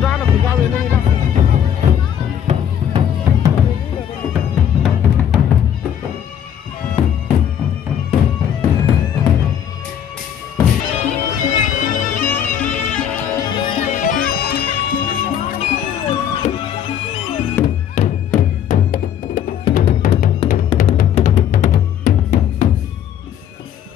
Jordan, egal, wir nehmen